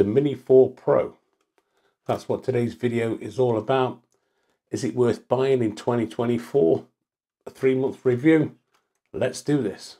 the Mini 4 Pro. That's what today's video is all about. Is it worth buying in 2024? A three month review? Let's do this.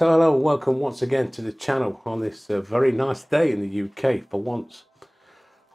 So hello, welcome once again to the channel on this uh, very nice day in the UK for once.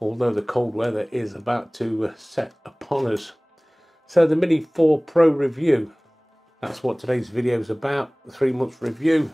Although the cold weather is about to uh, set upon us. So the Mini 4 Pro review, that's what today's video is about, the three month review.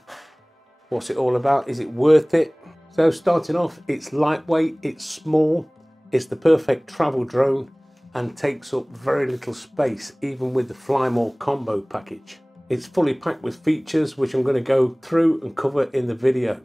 What's it all about? Is it worth it? So starting off, it's lightweight, it's small, it's the perfect travel drone and takes up very little space even with the Fly More combo package. It's fully packed with features which I'm going to go through and cover in the video.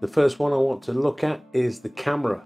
The first one I want to look at is the camera.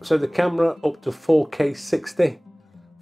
So the camera up to 4K 60,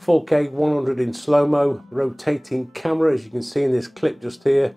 4K 100 in slow-mo, rotating camera as you can see in this clip just here.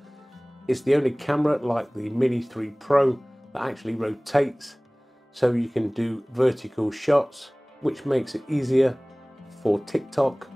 It's the only camera like the Mini 3 Pro that actually rotates so you can do vertical shots which makes it easier for TikTok,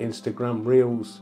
Instagram Reels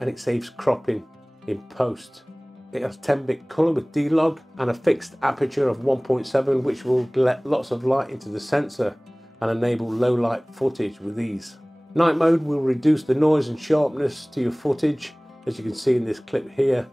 and it saves cropping in post. It has 10-bit colour with D-Log and a fixed aperture of 1.7 which will let lots of light into the sensor and enable low light footage with ease. Night mode will reduce the noise and sharpness to your footage as you can see in this clip here.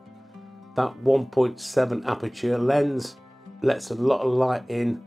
That 1.7 aperture lens lets a lot of light in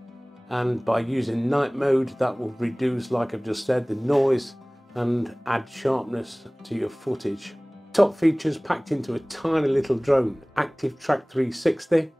and by using night mode that will reduce like I've just said the noise and add sharpness to your footage. Top features packed into a tiny little drone, Active Track 360,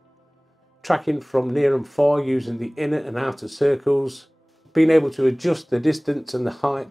tracking from near and far using the inner and outer circles, being able to adjust the distance and the height,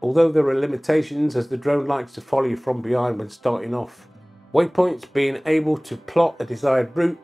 although there are limitations as the drone likes to follow you from behind when starting off. Waypoints being able to plot a desired route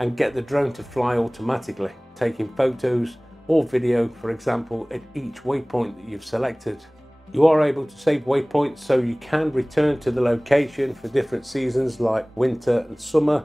and get the drone to fly automatically, taking photos or video, for example, at each waypoint that you've selected. You are able to save waypoints so you can return to the location for different seasons like winter and summer,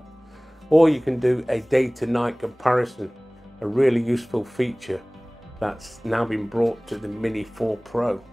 or you can do a day to night comparison, a really useful feature that's now been brought to the Mini 4 Pro.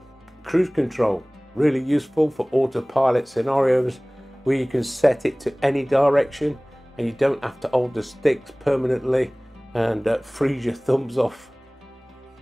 Cruise control, really useful for autopilot scenarios where you can set it to any direction and you don't have to hold the sticks permanently and uh, freeze your thumbs off.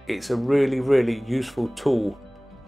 It's a really, really useful tool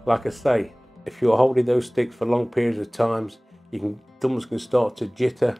like I say, if you're holding those sticks for long periods of times, you can thumbs can start to jitter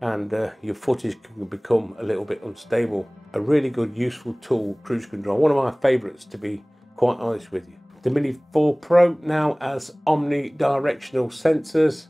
and uh, your footage can become a little bit unstable. A really good useful tool, cruise control. One of my favourites to be quite honest with you. The Mini 4 Pro now has omnidirectional sensors.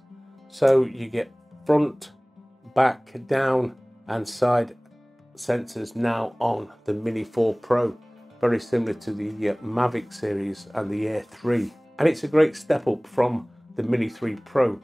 So you get front, back, down and side sensors now on the Mini 4 Pro very similar to the uh, Mavic series and the Air 3. And it's a great step up from the Mini 3 Pro.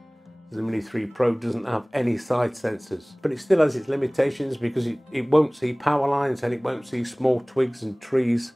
The Mini 3 Pro doesn't have any side sensors, but it still has its limitations because it, it won't see power lines and it won't see small twigs and trees,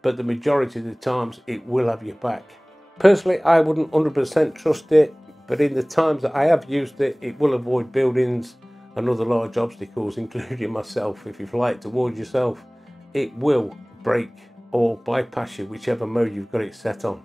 but the majority of the times it will have your back. Personally, I wouldn't 100% trust it, but in the times that I have used it, it will avoid buildings and other large obstacles, including myself. If you fly it towards yourself, it will brake or bypass you, whichever mode you've got it set on.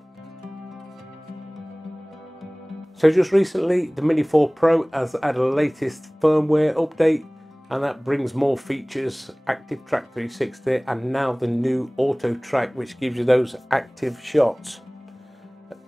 So just recently, the Mini 4 Pro has had a latest firmware update and that brings more features, Active Track 360 and now the new Auto Track which gives you those active shots.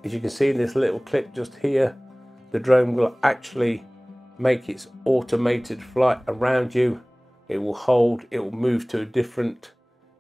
As you can see in this little clip just here, the drone will actually make its automated flight around you. It will hold, it will move to a different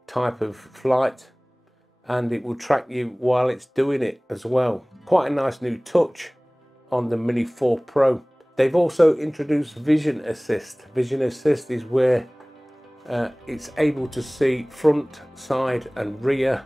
type of flight and it will track you while it's doing it as well. Quite a nice new touch on the Mini 4 Pro. They've also introduced Vision Assist. Vision Assist is where uh, it's able to see front, side and rear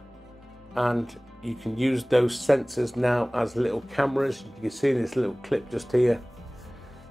and you can use those sensors now as little cameras. You can see this little clip just here.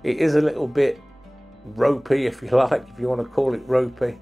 It is a little bit ropey if you like, if you want to call it ropey.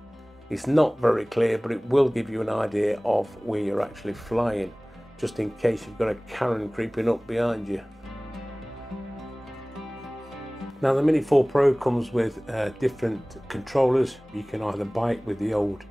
It's not very clear, but it will give you an idea of where you're actually flying, just in case you've got a Karen creeping up behind you. Now the Mini 4 Pro comes with uh, different controllers. You can either buy it with the old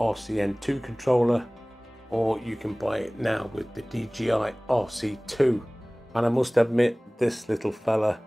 RC-N2 controller or you can buy it now with the DJI RC2 and I must admit this little fella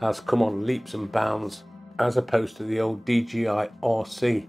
has come on leaps and bounds as opposed to the old DJI RC.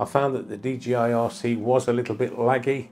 I found that the DJI RC was a little bit laggy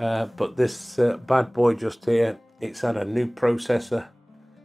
uh, but this uh, bad boy just here it's had a new processor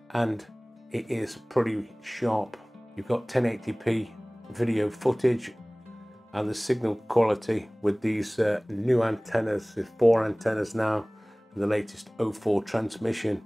and it is pretty sharp. You've got 1080p video footage and the signal quality with these uh, new antennas, there's four antennas now, and the latest O4 transmission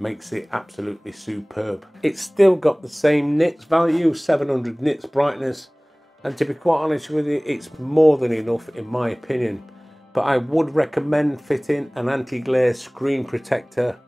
makes it absolutely superb. It's still got the same nits value, 700 nits brightness, and to be quite honest with you, it's more than enough in my opinion. But I would recommend fitting an anti-glare screen protector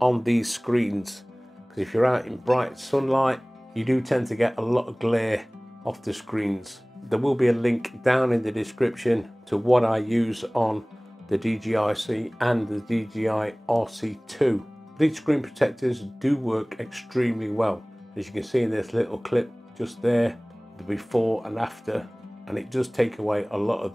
on these screens. Because if you're out in bright sunlight, you do tend to get a lot of glare off the screens there will be a link down in the description to what I use on the DJI RC and the DJI RC2. These screen protectors do work extremely well. As you can see in this little clip just there, the before and after, and it does take away a lot of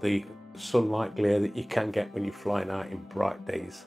the sunlight glare that you can get when you're flying out in bright days.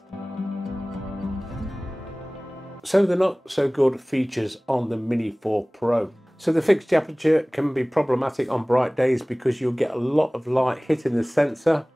So the not so good features on the Mini 4 Pro. So the fixed aperture can be problematic on bright days because you'll get a lot of light hitting the sensor,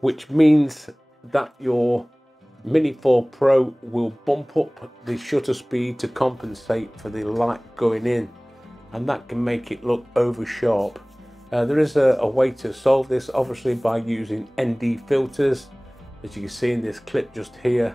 which means that your Mini 4 Pro will bump up the shutter speed to compensate for the light going in and that can make it look over sharp. Uh, there is a, a, way to solve this obviously by using ND filters as you can see in this clip just here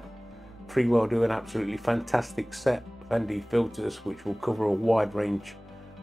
Freewell do an absolutely fantastic set of ND filters which will cover a wide range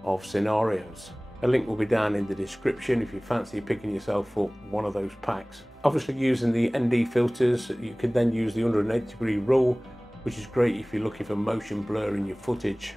of scenarios. A link will be down in the description if you fancy picking yourself up one of those packs. Obviously using the ND filters, you can then use the 180 degree rule, which is great if you're looking for motion blur in your footage.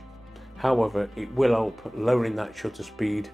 However, it will help lowering that shutter speed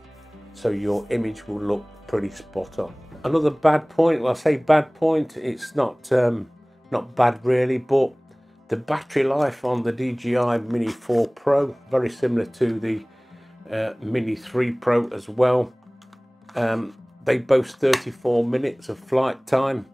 so your image will look pretty spot on. Another bad point, well I say bad point, it's not, um, not bad really, but the battery life on the DJI Mini 4 Pro, very similar to the uh, Mini 3 Pro as well. Um, they boast 34 minutes of flight time.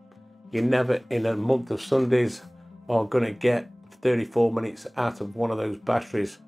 You never in a month of Sundays are going to get 34 minutes out of one of those batteries.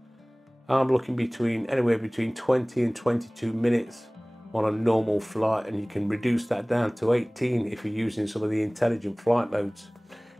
I'm looking between anywhere between 20 and 22 minutes on a normal flight and you can reduce that down to 18 if you're using some of the intelligent flight modes.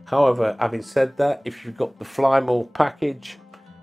However, having said that, if you've got the FlyMore package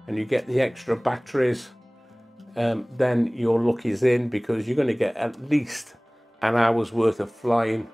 and you get the extra batteries um, then your luck is in because you're going to get at least an hour's worth of flying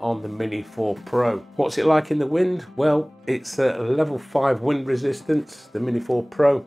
on the Mini 4 Pro. What's it like in the wind? Well, it's a level 5 wind resistance, the Mini 4 Pro,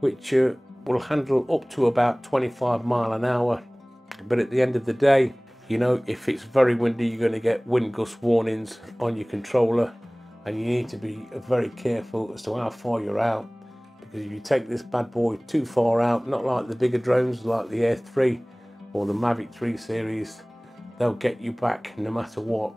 which uh, will handle up to about 25 mile an hour. But at the end of the day, you know, if it's very windy, you're going to get wind gust warnings on your controller and you need to be very careful as to how far you're out because if you take this bad boy too far out, not like the bigger drones like the Air 3 or the Mavic 3 series, they'll get you back no matter what.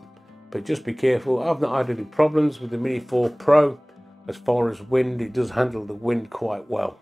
But just be careful. I've not had any problems with the Mini 4 Pro. As far as wind, it does handle the wind quite well.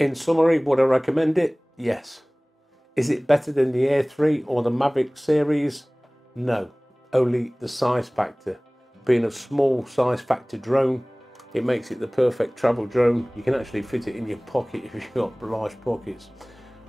In summary, would I recommend it? Yes. Is it better than the Air 3 or the Mavic series? No, only the size factor. Being a small size factor drone, it makes it the perfect travel drone. You can actually fit it in your pocket if you've got large pockets.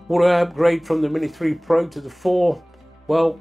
Would I upgrade from the Mini 3 Pro to the 4? Well,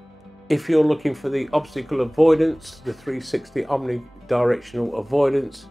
if you're looking for the obstacle avoidance, the 360 omnidirectional avoidance,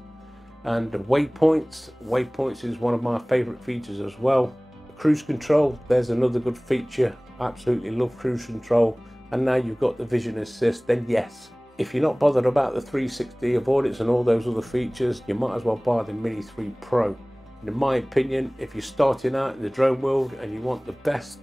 and waypoints. Waypoints is one of my favorite features as well. Cruise control, there's another good feature. Absolutely love cruise control. And now you've got the vision assist, then yes, if you're not bothered about the 360 avoidance and all those other features, you might as well buy the Mini 3 Pro. And in my opinion, if you're starting out in the drone world and you want the best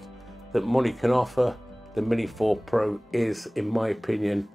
that money can offer, the Mini 4 Pro is, in my opinion,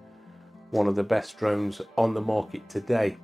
one of the best drones on the market today.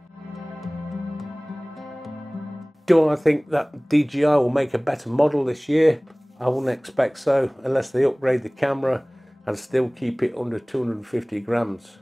Do I think that DJI will make a better model this year? I wouldn't expect so, unless they upgrade the camera and still keep it under 250 grams.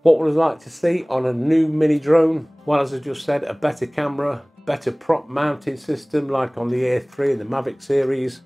What would I like to see on a new mini drone? Well, as I just said, a better camera, better prop mounting system like on the Air 3 and the Mavic series.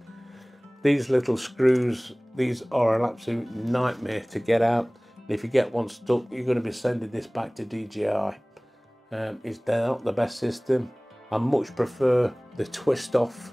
These little screws, these are an absolute nightmare to get out. And if you get one stuck, you're going to be sending this back to DJI. Um, it's not the best system. I much prefer the twist off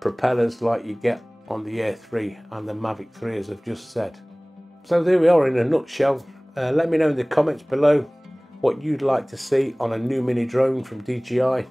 propellers like you get on the Air 3 and the Mavic 3 as I've just said. So there we are in a nutshell. Uh, let me know in the comments below what you'd like to see on a new mini drone from DJI.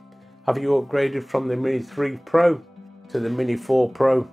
Have you upgraded from the Mini 3 Pro to the Mini 4 Pro?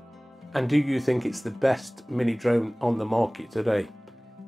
And do you think it's the best mini drone on the market today?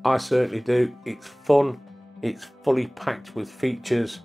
I certainly do. It's fun, it's fully packed with features,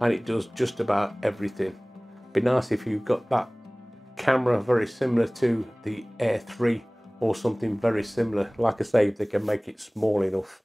and it does just about everything. Be nice if you've got that camera very similar to the Air 3 or something very similar. Like I say, if they can make it small enough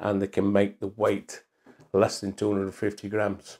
and they can make the weight less than 250 grams.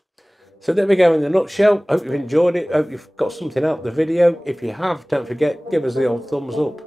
So there we go in the nutshell. Hope you've enjoyed it. Hope you've got something out of the video. If you have, don't forget, give us the old thumbs up.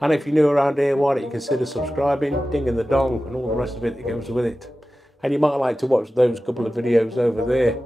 And if you're new around here, why don't you consider subscribing, dinging the dong, and all the rest of it that goes with it and you might like to watch those couple of videos over there.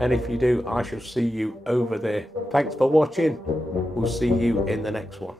And if you do I shall see you over there. Thanks for watching. We'll see you in the next one.